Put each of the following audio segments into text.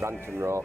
rant and raw.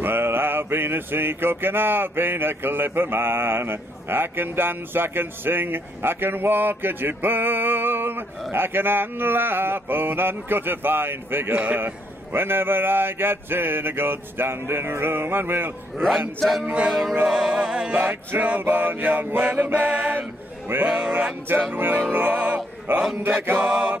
Well, I've been a sea cook and I've been a clipper man. I can dance, I can sing, I can walk a jib boom. I can handle a harpoon and cut a fine figure. Whenever I get in a good standing room, and we'll rant and we'll roar like true-born young whalemen. We'll rant and we'll roar on deck or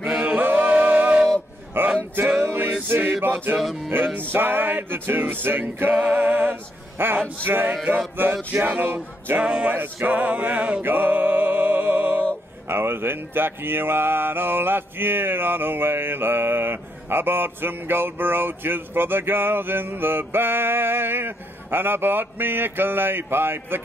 below until we see bottom inside the two sinkers. And straight up the channel to Westco we'll go. I was in Talcahuano last year on a whaler. I bought some gold brooches for the girls in the bay. And I bought me a clay pipe that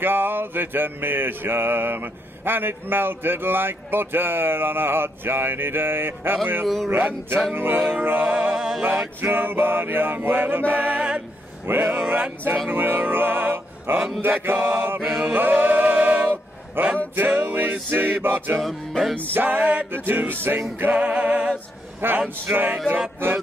calls it a meerschaum. And it melted like butter on a hot shiny day. And, we'll rant and we'll roar like true-born young whalemen. We'll rant and we'll roar on deck or below until we see bottom inside the two sinkers. And straight up the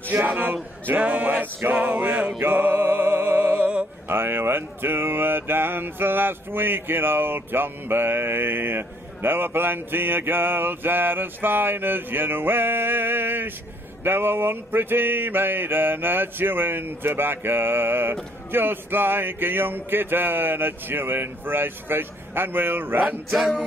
channel to Westco we'll go. I went to a dance last week in Old Tom Bay. There were plenty of girls there as fine as you wish. There were one pretty maiden a chewing tobacco, just like a young kitten a chewing fresh fish. And we'll rant and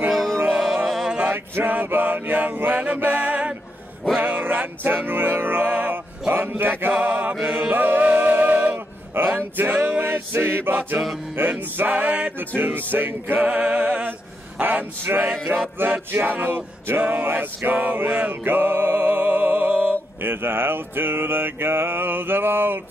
we'll roar like true-born young whalemen. We'll rant and we'll roar on deck or below until we see bottom inside the two sinkers. And straight up the channel to Westco we'll go. Here's a health to the girls of old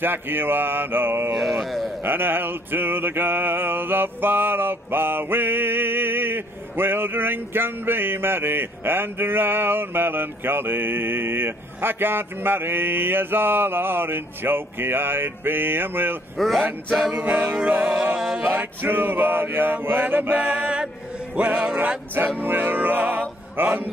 Talcahuano, and a health to the girls of far off Barwee. We'll drink and be merry and drown melancholy. I can't marry as all or in jokey I'd be, and we'll rant and we'll roar like true young weathermen. We'll rant and we'll roar on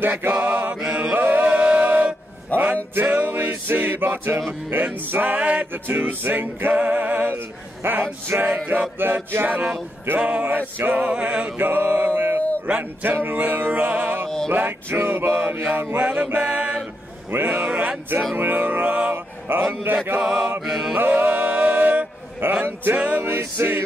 deck or below until we see bottom inside the two sinkers. And straight up the channel to Westco we'll go. We'll rant and we'll roar like true-born young weathermen. We'll rant and we'll roar on deck or below until we see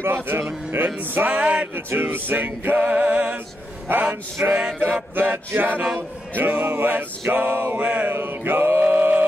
bottom inside the two sinkers. And straight up the channel to Westco we'll go.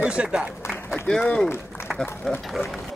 Who said that? Thank you.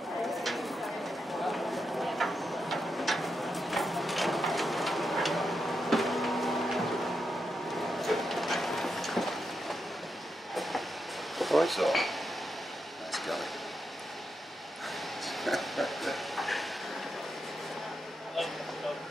So nice guy.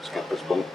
Skipper's bunk.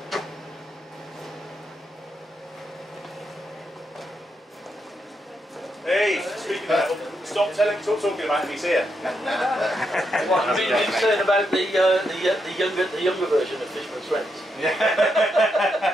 Hey, speaking of that, stop telling, stop talking about him, he's here. What, you mean you've been saying about the, uh, the, uh, the, younger, the younger version of Fisherman's Friends?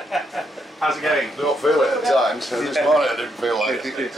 How's it going? I Don't feel it at times. So this morning I didn't feel like it.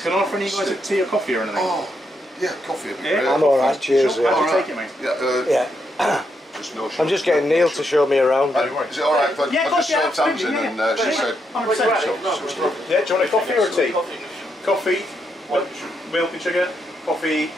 Can I offer any guys a tea or coffee or anything? Oh, yeah, coffee would be Yeah? great. I'm alright, cheers. Sure, Yeah. how'd you take it, mate? Yeah, uh, yeah. just no I'm just getting Neil to show me around. Uh, Is it alright if I, Yeah, I of course, just yeah, saw absolutely, Tamsin yeah, and uh, she said, 100%. some, some. Yeah, do you want a coffee or a tea? Coffee. Coffee, milk, milk and sugar, coffee,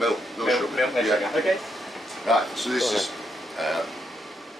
Milk, no milk, sugar. milk and yeah. sugar. Okay. Right, so this is uh,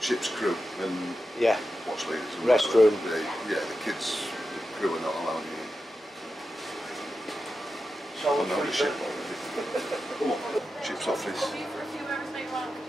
ship's crew and Yeah. watch leaders. and Restroom. whatever. They, yeah, the kids, the crew are not allowed in. So, I the ship already. Ship's office.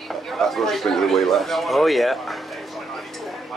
That goes up into the wheel house. Oh yeah. I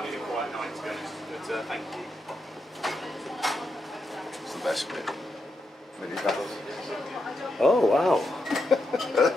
a quiet night to be honest, thank you. It's the best bit. Mini battles. Oh wow.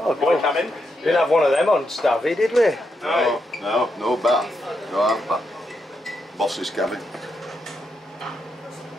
oh Can I God. come in? We didn't have one of them on Stavy, did we? No. No, no bat. No half bat. Boss's cabin.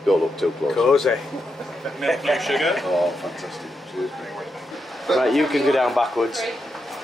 Don't look too close. Cozy. Milk, no sugar. Oh, fantastic. Cheers, mate. Right, you can go down backwards.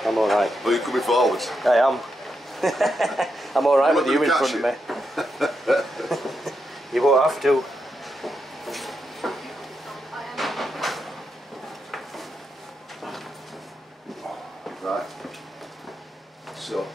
I'm alright. Well, you coming forwards? I am. I'm all right with you in front gonna of me. you won't have to. Right. So,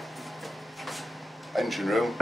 engine room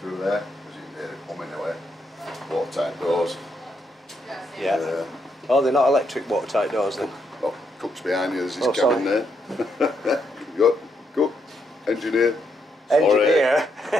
through there, as you can hear it coming away. Watertight doors. Yeah. Uh, Oh, they're not electric watertight doors then. oh, cook's behind you, there's his Oh, cabin there. Go, cook, engineer. Engineer.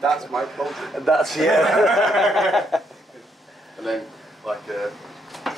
That's my project. That's yeah. And then, like, uh,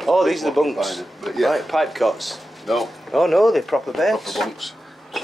oh, these are the bunks. But yeah, Right, pipe cots. no, Oh no, they're proper beds. proper bunks.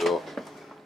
So,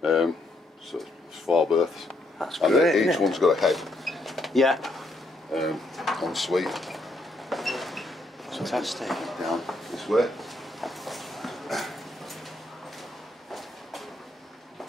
um, so it's four berths. That's And great. each one's got a head Yeah. um, en suite Fantastic. down this way.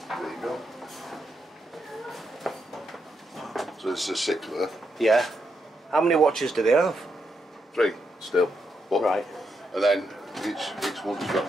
There you go. So this is a six berth, Yeah. How many watches do they have? three still. But, Right. And then each each one's got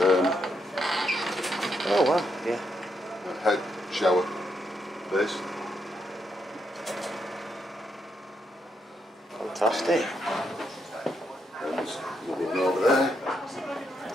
um, Oh wow. Yeah. head shower base. Fantastic. And there's another one over there.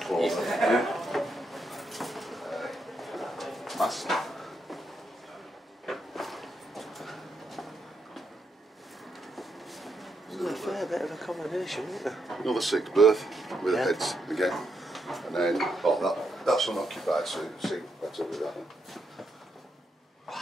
Four yeah. A fair bit of accommodation, isn't there? Another six berth with Yeah. heads again. And then, oh, that, that's unoccupied, so you can see better with that one. Wow.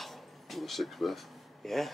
Another six berth. Yeah.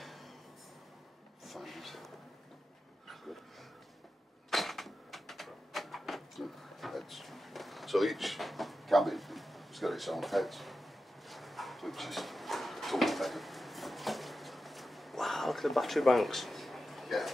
Good. Heads. So each cabin has got its own heads, which is something better. Wow, look at the battery banks. Yeah.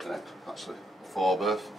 And then that's the four berth.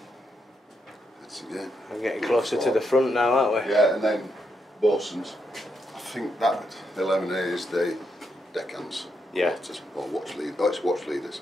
That's. I'm getting closer to the front now, aren't we? Yeah, and then Bosun's. I think that 11A is the deckhands. Yeah. Watches, or watch lead. Oh, it's watch leaders.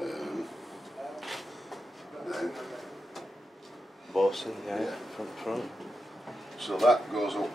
Um, then, Bosun, yeah. Yeah. Front, front. so that goes up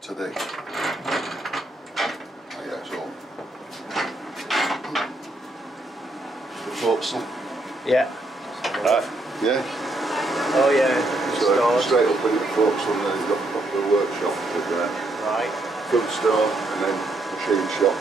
to the. Oh, yeah, so. The forecastle. Yeah. Right. Yeah. Oh yeah. So Stores. straight up in the forecastle, and then you've got a proper workshop with uh, Right. food store and then machine shop,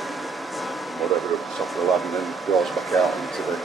whatever, top of the ladder, and then goes back out into the.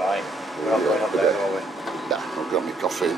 Right. We're not going up there, deck. are we? Nah, I've got my coffee.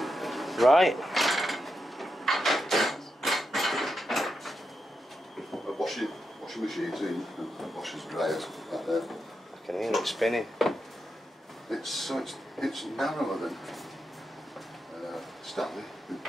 Right. Washing, washing machines in, and washers, dryers, like that. I can hear it spinning. It's so it's it's narrower than uh, Stanley,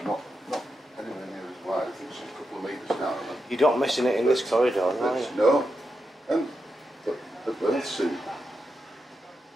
not not anywhere near as wide. I think it's a couple of metres narrower. You're not missing it in this corridor, are you? no, and the, the berths suit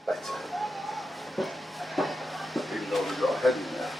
better. Even though they've got a head in there.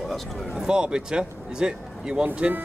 Oh, that's clear. A four bitter, is it? You wanting?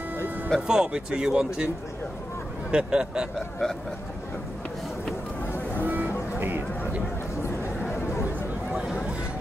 A four bitter you wanting?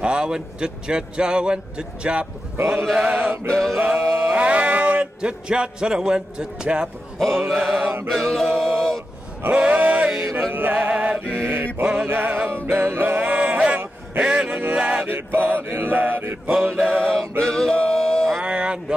I went to church, I went to chapel. Oh, down below. I went to church and I went to chapel. Oh, down below. Oh, even laddie, pull down below. Even laddie, bunny laddie, pull down below.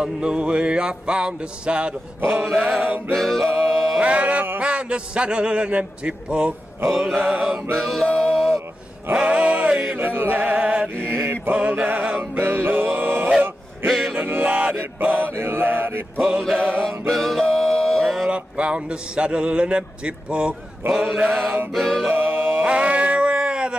On the way I found a saddle. Below. Well, I found a saddle an empty poke. Below. Oh, even laddie, pull down below. Even laddie, bunny laddie, pull down below. Well, I found a saddle and empty poke. Pull down below. Hey, where the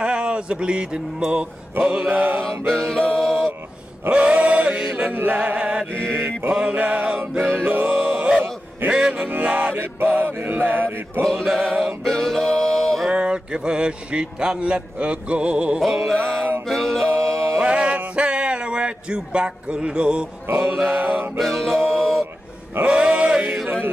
hell's the bleeding moke? Pull down below. Oh, Elon laddie, laddie, pull down below. Helen laddie, Bobby laddie, pull down below. Well, give her sheet and let her go. Pull down below. Well, sail away to Baccalo. Pull down below. Oh, Helen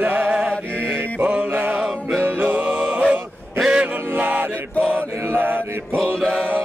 laddie, pull down below. Helen laddie, Bonnie laddie, pull down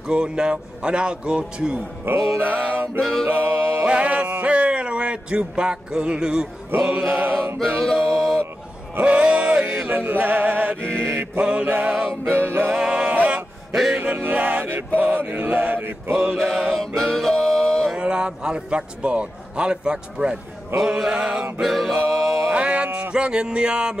go now, and I'll go too. Pull down below. Well, sail away to Baccaloo. pull down below. Oh, Elan laddie, pull down below. Elan laddie, bonny laddie, pull down below. Well, I'm Halifax born, Halifax bred. Pull down below. I am strong in the arm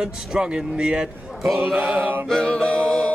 and strong in the head. Pull down below.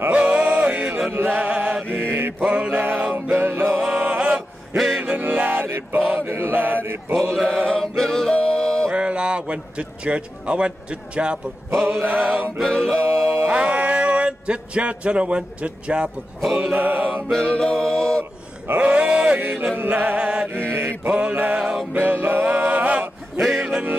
Oh, Elan laddie, pull down below. Elan laddie, bonny laddie, pull down below. Well, I went to church, I went to chapel. Pull down below. I went to church and I went to chapel. Pull down below. Oh, Elan laddie, pull down below. Elan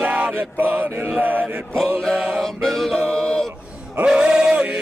laddie, bonny laddie, pull down below. Oh,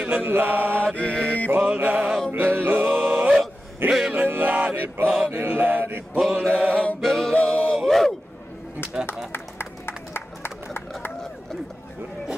Elan laddie, pull down below. Elan laddie, bonny laddie, pull down below. Woo!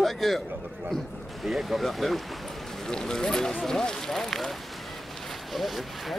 Thank you. Yeah, got That new.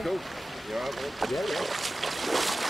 Cool. Yeah, yeah.